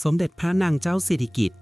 สมเด็จพระนางเจ้าสิริกิติ์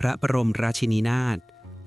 พระบรมราชินีนาถ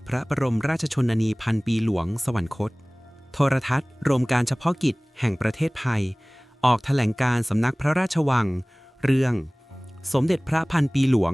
พระบรมราชชนนีพันปีหลวงสวรรคต โทรทัศน์รวมการเฉพาะกิจแห่งประเทศไทย ออกแถลงการสำนักพระราชวัง เรื่อง สมเด็จพระพันปีหลวง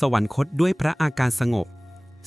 สวรรคตด้วยพระอาการสงบ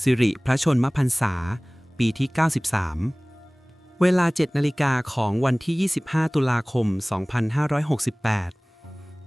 สิริพระชนมพรรษา ปีที่ 93 เวลา 7 นาฬิกาของวันที่ 25 ตุลาคม 2568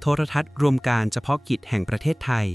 โทรทัศน์รวมการเฉพาะกิจแห่งประเทศไทย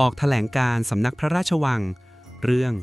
ออกแถลงการสำนักพระราชวัง เรื่อง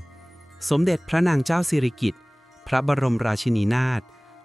สมเด็จพระนางเจ้าสิริกิติ์พระบรมราชินีนาถ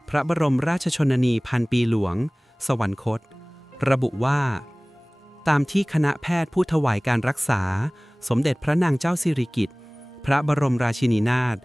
พระบรมราชชนนีพันปีหลวง สวรรคต ระบุว่า ตามที่คณะแพทย์ผู้ถวายการรักษา สมเด็จพระนางเจ้าสิริกิติ์พระบรมราชินีนาถ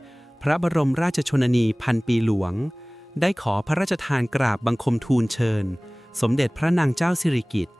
พระบรมราชชนนีพันปีหลวง ได้ขอพระราชทานกราบบังคมทูลเชิญ สมเด็จพระนางเจ้าสิริกิติ์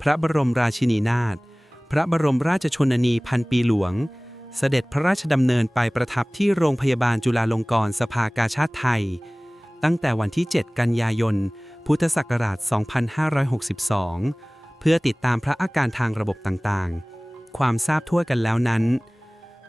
พระบรมราชินีนาถ พระบรมราชชนนีพันปีหลวง เสด็จพระราชดำเนินไปประทับที่โรงพยาบาลจุฬาลงกรณ์สภากาชาติไทย ตั้งแต่วันที่ 7 กันยายน พุทธศักราช 2562 เพื่อติดตามพระอาการทางระบบต่างๆ ความทราบทั่วกันแล้วนั้น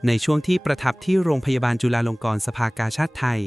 ในช่วงที่ประทับที่โรงพยาบาลจุฬาลงกรณ์สภากาชาติไทย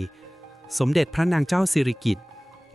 สมเด็จพระนางเจ้าสิริกิติ์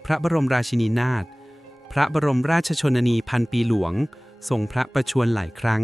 พระบรมราชินีนาถ พระบรมราชชนนีพันปีหลวง ทรงพระประชวรหลายครั้ง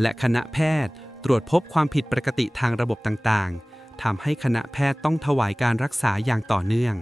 และคณะแพทย์ตรวจพบความผิดปกติทางระบบต่างๆทำให้คณะแพทย์ต้องถวายการรักษาอย่างต่อเนื่อง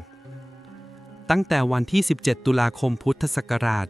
ตั้งแต่วันที่ 17 ตุลาคมพุทธศักราช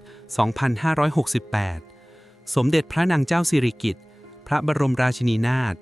2568 สมเด็จพระนางเจ้าสิริกิติ์พระบรมราชินีนาถ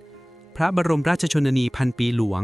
พระบรมราชชนนีพันปีหลวง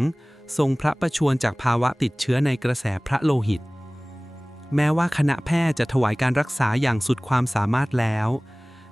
ทรงพระประชวรจากภาวะติดเชื้อในกระแสพระโลหิต แม้ว่าคณะแพทย์จะถวายการรักษาอย่างสุดความสามารถแล้ว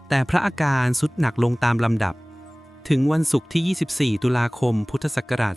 แต่พระอาการสุดหนักลงตามลำดับ ถึงวันศุกร์ที่ 24 ตุลาคม พุทธศักราช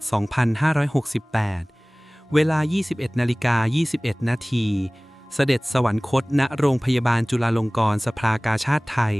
2568 เวลา 21นาฬิกา21 นาที เสด็จสวรรคตณโรงพยาบาลจุฬาลงกรณ์สภากาชาติไทย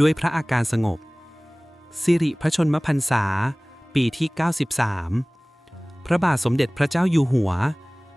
ด้วยพระอาการสงบ สิริพระชนมพรรษา ปีที่ 93 พระบาทสมเด็จพระเจ้าอยู่หัว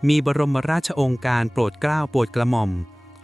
มีบรมราชองค์การโปรดเกล้าโปรดกระหม่อม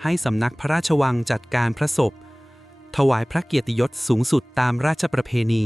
ให้สำนักพระราชวังจัดการพระศพ ถวายพระเกียรติยศสูงสุดตามราชประเพณี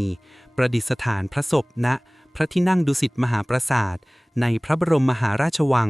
ประดิษฐานพระศพณพระที่นั่งดุสิตมหาปราสาทในพระบรมมหาราชวัง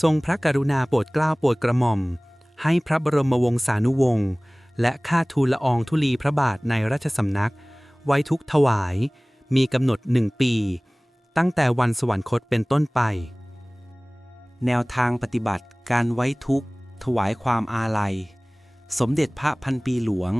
ทรงพระกรุณาโปรดเกล้าโปรดกระหม่อม ให้พระบรมวงศานุวงศ์และข้าทูลละอองธุลีพระบาทในราชสำนัก ไว้ทุกถวาย มีกำหนดหนึ่งปี ตั้งแต่วันสวรรคตเป็นต้นไป แนวทางปฏิบัติการไว้ทุกข์ ถวายความอาลัย สมเด็จพระพันปีหลวง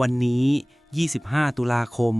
วันนี้ 25 ตุลาคม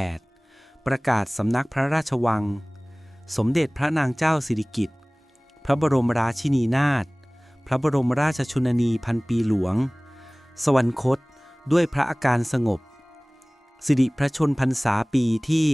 68 ประกาศสำนักพระราชวัง สมเด็จพระนางเจ้าสิริกิติ์พระบรมราชินีนาถพระบรมราชชนนีพันปีหลวง สวรรคตด้วยพระอาการสงบ สิริพระชนพรรษาปีที่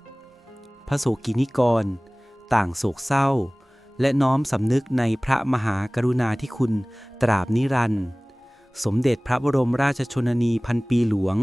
93 พระโสกินิกร ต่างโศกเศร้า และน้อมสำนึกในพระมหากรุณาธิคุณตราบนิรันดร์สมเด็จพระบรมราชชนนีพันปีหลวง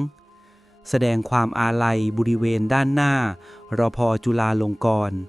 แสดงความอาลัยบริเวณด้านหน้ารอพจุฬาลงกรณ์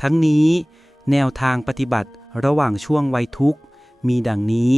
ทั้งนี้แนวทางปฏิบัติระหว่างช่วงวัยทุกข์มีดังนี้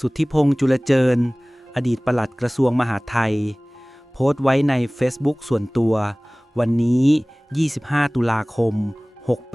สุทธิพงษ์จุลเจิญ อดีตปลัดกระทรวงมหาดไทย โพสต์ไว้ใน Facebook ส่วนตัว วันนี้ 25 ตุลาคม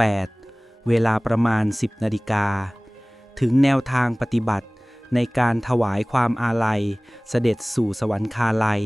68 เวลาประมาณ 10 นาฬิกา ถึงแนวทางปฏิบัติในการถวายความอาลัยเสด็จสู่สวรรคาลัย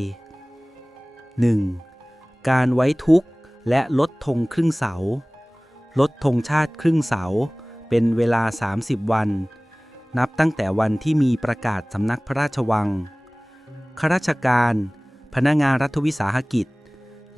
1. การไว้ทุกข์และลดธงครึ่งเสา ลดธงชาติครึ่งเสา เป็นเวลา 30 วัน นับตั้งแต่วันที่มีประกาศสำนักพระราชวังข้าราชการ พนักงานรัฐวิสาหกิจ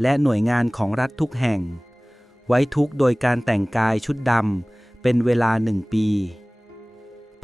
และหน่วยงานของรัฐทุกแห่ง ไว้ทุกโดยการแต่งกายชุดดำเป็นเวลาหนึ่งปี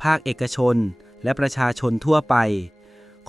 ภาคเอกชนและประชาชนทั่วไป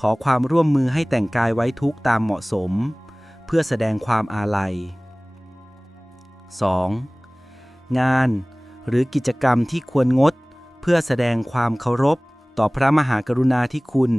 ขอความร่วมมือให้แต่งกายไว้ทุกตามเหมาะสม เพื่อแสดงความอาลัย 2. งานหรือกิจกรรมที่ควรงด เพื่อแสดงความเคารพต่อพระมหากรุณาธิคุณ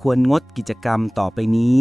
ควรงดกิจกรรมต่อไปนี้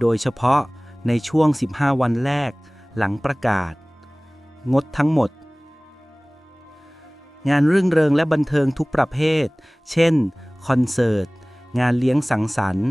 โดยเฉพาะ ในช่วง 15 วันแรกหลังประกาศ งดทั้งหมด งานรื่นเริงและบันเทิงทุกประเภท เช่น คอนเสิร์ต งานเลี้ยงสังสรรค์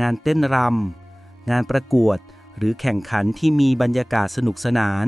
งานเต้นรำ งานประกวดหรือแข่งขันที่มีบรรยากาศสนุกสนาน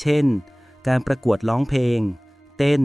เช่น การประกวดร้องเพลง เต้น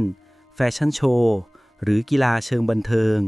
แฟชั่นโชว์ หรือกีฬาเชิงบันเทิง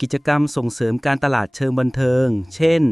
กิจกรรมส่งเสริมการตลาดเชิงบันเทิง เช่น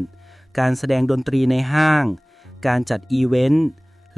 การแสดงดนตรีในห้าง การจัดอีเวนต์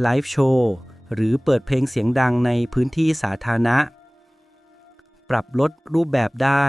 ไลฟ์โชว์ หรือเปิดเพลงเสียงดังในพื้นที่สาธารณะ ปรับลดรูปแบบได้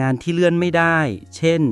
งานที่เลื่อนไม่ได้ เช่น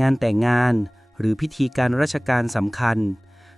งานแต่งงาน หรือพิธีการราชการสำคัญ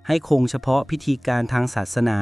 ให้คงเฉพาะพิธีการทางศาสนา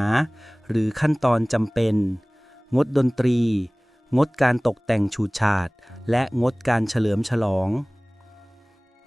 หรือขั้นตอนจำเป็น งดดนตรี งดการตกแต่งฉูดฉาด และงดการเฉลิมฉลอง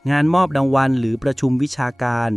งานมอบรางวัลหรือประชุมวิชาการ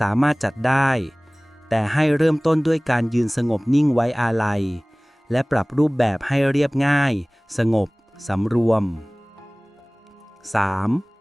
สามารถจัดได้ แต่ให้เริ่มต้นด้วยการยืนสงบนิ่งไว้อาลัย และปรับรูปแบบให้เรียบง่าย สงบสำรวม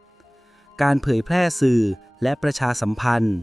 3. การเผยแพร่สื่อและประชาสัมพันธ์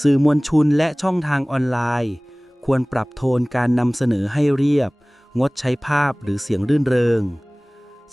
สื่อมวลชนและช่องทางออนไลน์ ควรปรับโทนการนำเสนอให้เรียบ งดใช้ภาพหรือเสียงรื่นเริง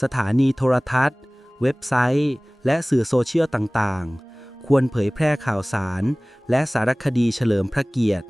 สถานีโทรทัศน์ เว็บไซต์ และสื่อโซเชียลต่างๆ ควรเผยแพร่ข่าวสาร และสารคดีเฉลิมพระเกียรติ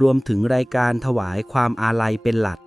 รวมถึงรายการถวายความอาลัยเป็นหลัก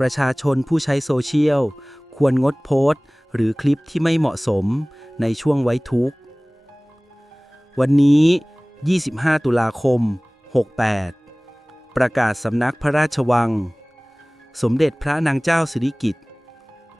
ประชาชนผู้ใช้โซเชียล ควรงดโพสต์ หรือคลิปที่ไม่เหมาะสมในช่วงไว้ทุกข์ วันนี้ 25 ตุลาคม 68 ประกาศสำนักพระราชวัง สมเด็จพระนางเจ้าสิริกิติ์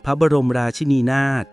พระบรมราชินีนาถ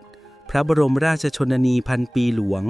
พระบรมราชชนนีพันปีหลวง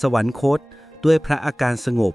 สวรรคตด้วยพระอาการสงบ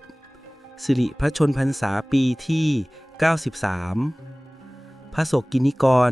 สิริพระชนพรรษาปีที่ 93 พระโศกกินิกร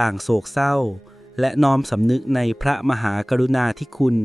ต่างโศกเศร้า และน้อมสำนึกในพระมหากรุณาธิคุณ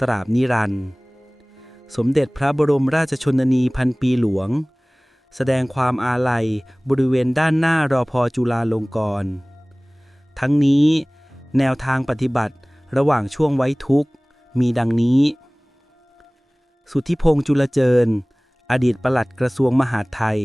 ตราบนิรันดร์สมเด็จพระบรมราชชนนีพันปีหลวง แสดงความอาลัยบริเวณด้านหน้ารอพอจุฬาลงกรณ์ทั้งนี้แนวทางปฏิบัติ ระหว่างช่วงไว้ทุกข์ มีดังนี้ สุทธิพงษ์จุลเจิญ อดีตปลัดกระทรวงมหาดไทย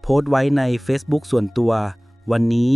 โพสต์ไว้ใน Facebook ส่วนตัว วันนี้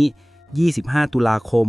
25 ตุลาคม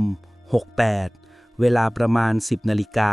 68 เวลาประมาณ 10 นาฬิกา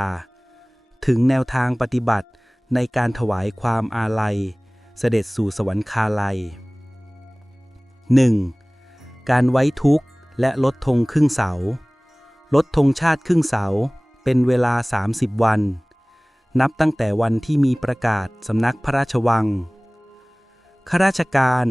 ถึงแนวทางปฏิบัติในการถวายความอาลัย เสด็จสู่สวรรคาลัย 1. การไว้ทุกข์และลดธงครึ่งเสา ลดธงชาติครึ่งเสา เป็นเวลา 30 วัน นับตั้งแต่วันที่มีประกาศสำนักพระราชวัง ข้าราชการ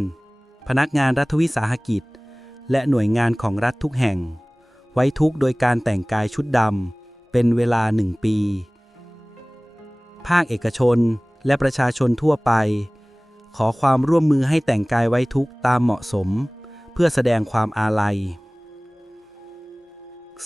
พนักงานรัฐวิสาหกิจ และหน่วยงานของรัฐทุกแห่ง ไว้ทุกโดยการแต่งกายชุดดำ เป็นเวลาหนึ่งปี ภาคเอกชนและประชาชนทั่วไป ขอความร่วมมือให้แต่งกายไว้ทุกตามเหมาะสม เพื่อแสดงความอาลัย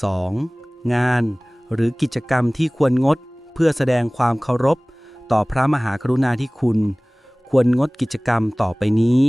2. งาน หรือกิจกรรมที่ควรงดเพื่อแสดงความเคารพ ต่อพระมหากรุณาธิคุณ ควรงดกิจกรรมต่อไปนี้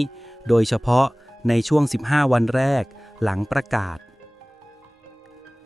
โดยเฉพาะในช่วง 15 วันแรกหลังประกาศ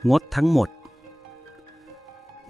งดทั้งหมด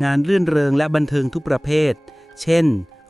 งานรื่นเริงและบันเทิงทุกประเภท เช่น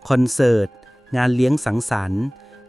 คอนเสิร์ต งานเลี้ยงสังสรรค์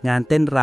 งานเต้นร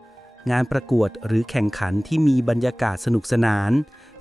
ำงานประกวดหรือแข่งขันที่มีบรรยากาศสนุกสนาน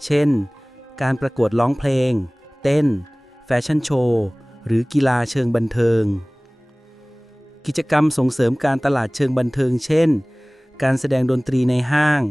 เช่น การประกวดร้องเพลง เต้น แฟชั่นโชว์ หรือกีฬาเชิงบันเทิง กิจกรรมส่งเสริมการตลาดเชิงบันเทิง เช่น การแสดงดนตรีในห้าง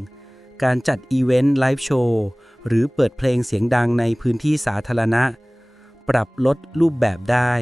การจัดอีเวนต์ไลฟ์โชว์ หรือเปิดเพลงเสียงดังในพื้นที่สาธารณะ ปรับลดรูปแบบได้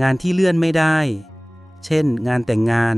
งานที่เลื่อนไม่ได้ เช่น งานแต่งงาน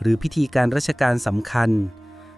หรือพิธีการราชการสำคัญ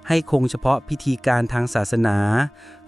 ให้คงเฉพาะพิธีการทางศาสนา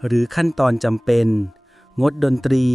หรือขั้นตอนจำเป็น งดดนตรี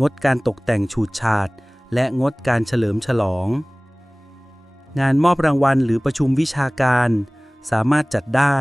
งดการตกแต่งฉูดฉาด และงดการเฉลิมฉลอง งานมอบรางวัลหรือประชุมวิชาการ สามารถจัดได้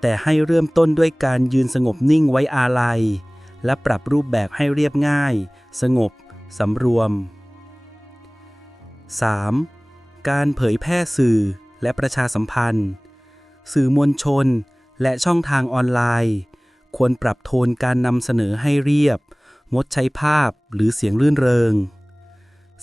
แต่ให้เริ่มต้นด้วยการยืนสงบนิ่งไว้อาลัย และปรับรูปแบบให้เรียบง่าย สงบสำรวม 3. การเผยแพร่สื่อและประชาสัมพันธ์ สื่อมวลชน และช่องทางออนไลน์ ควรปรับโทนการนำเสนอให้เรียบ งดใช้ภาพหรือเสียงรื่นเริง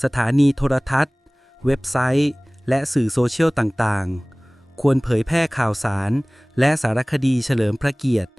สถานีโทรทัศน์ เว็บไซต์ และสื่อโซเชียลต่างๆ ควรเผยแพร่ข่าวสาร และสารคดีเฉลิมพระเกียรติ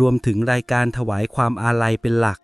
รวมถึงรายการถวายความอาลัยเป็นหลัก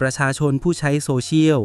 ประชาชนผู้ใช้โซเชียล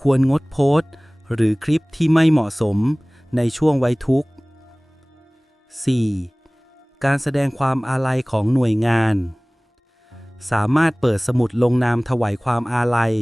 ควรงดโพสต์ หรือคลิปที่ไม่เหมาะสมในช่วงไว้ทุกข์ 4. การแสดงความอาลัยของหน่วยงาน สามารถเปิดสมุดลงนามถวายความอาลัย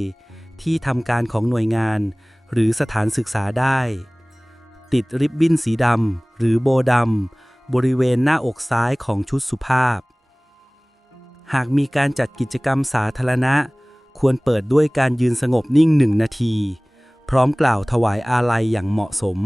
ที่ทำการของหน่วยงาน หรือสถานศึกษาได้ ติดริบบิ้นสีดำหรือโบดำบริเวณหน้าอกซ้ายของชุดสุภาพ หากมีการจัดกิจกรรมสาธารณะ ควรเปิดด้วยการยืนสงบนิ่งหนึ่งนาที พร้อมกล่าวถวายอาลัยอย่างเหมาะสม